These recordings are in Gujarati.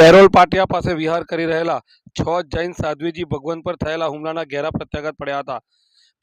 દેરોલ પાટિયા પાસે વિહાર કરી રહેલા છ જૈન સાધ્વીજી ભગવાન પર થયેલા હુમલાના ઘેરા પ્રત્યાઘાત પડ્યા હતા.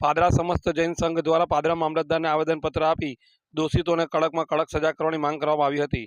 પાદરા સમસ્ત જૈન સંઘ દ્વારા પાદરા મામલતદારને આવેદનપત્ર આપી દોષિતોને કડકમાં કડક સજા કરવાની માંગ કરવામાં આવી હતી.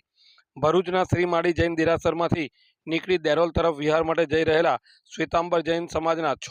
ભરૂચના શ્રી માળી જૈન દેરાસરમાંથી નીકળી દેરોલ તરફ વિહાર માટે જઈ રહેલા શ્વેતાંબર જૈન સમાજના છ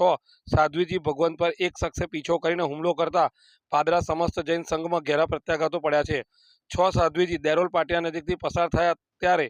સાધ્વીજી ભગવાન પર એક શખ્સે પીછો કરીને હુમલો કરતા પાદરા સમસ્ત જૈન સંઘમાં ઘેરા પ્રત્યાઘાતો પડ્યા છે. છ સાધ્વીજી દેરોલ પાટિયા નજીકથી પસાર થયા ત્યારે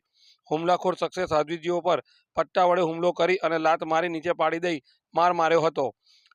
હુમલાખોર શખ્સે સાધ્વીજીઓ પર પટ્ટા વડે હુમલો કરી અને લાત મારી નીચે પાડી દઈ માર માર્યો હતો.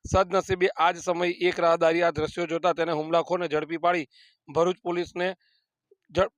સદનસીબે આ જ સમયે એક રાહદારી આ દ્રશ્યો જોતા તેને હુમલાખોરને ઝડપી પાડી ભરૂચ પોલીસને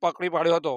પકડી પાડ્યો હતો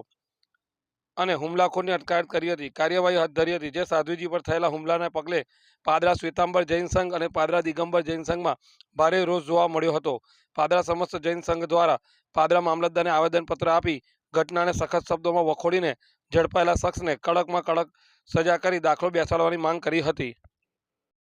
અને હુમલાખોરની અટકાયત કરી હતી. કાર્યવાહી હાથ ધરી હતી, જે સાધ્વીજી પર થયેલા હુમલાના પગલે પાદરા શ્વેતાંબર જૈન સંઘ અને પાદરા દિગંબર જૈન સંઘમાં ભારે રોષ જોવા મળ્યો હતો. પાદરા સમસ્ત જૈન સંઘ દ્વારા પાદરા મામલતદારને આવેદનપત્ર આપી ઘટનાને સખત શબ્દોમાં વખોડીને ઝડપાયેલા શખ્સને કડકમાં કડક સજા કરી દાખલો બેસાડવાની માંગ કરી હતી.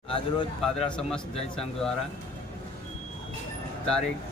આજરોજ પાદરા સમસ્ત જૈન સંઘ દ્વારા તારીખ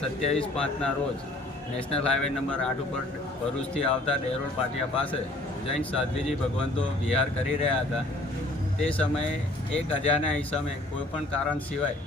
સત્યાવીસ પાંચના રોજ નેશનલ હાઈવે નંબર આઠ ઉપર ભરૂચથી આવતા ડેરોડ પાટિયા પાસે જૈન સાધ્વીજી ભગવંતો વિહાર કરી રહ્યા હતા. તે સમયે એક અજાણ્યા ઈસમે કોઈપણ કારણ સિવાય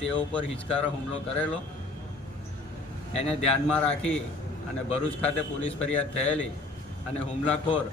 તેઓ પર હિચકારો હુમલો કરેલો. એને ધ્યાનમાં રાખી અને ભરૂચ ખાતે પોલીસ ફરિયાદ થયેલી અને હુમલાખોર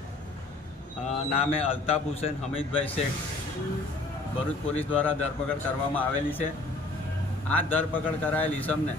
નામે અલ્તાફ હુસેન હમીદભાઈ શેખ ભરૂચ પોલીસ દ્વારા ધરપકડ કરવામાં આવેલી છે. આ ધરપકડ કરાયેલ ઈસમને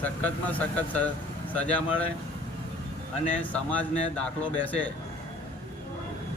સખતમાં સખત સજા મળે અને સમાજને દાખલો બેસે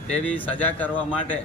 તેવી સજા કરવા માટે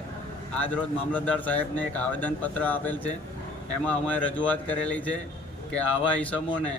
આજરોજ મામલતદાર સાહેબને એક આવેદનપત્ર આપેલ છે. એમાં અમે રજૂઆત કરેલી છે કે આવા ઈસમોને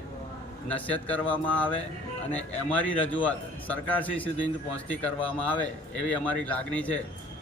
નશ્યત કરવામાં આવે અને અમારી રજૂઆત સરકારશ્રી સુધી પહોંચતી કરવામાં આવે એવી અમારી લાગણી છે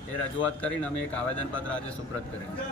એ રજૂઆત કરીને અમે એક આવેદનપત્ર આજે સુપ્રત કરેલ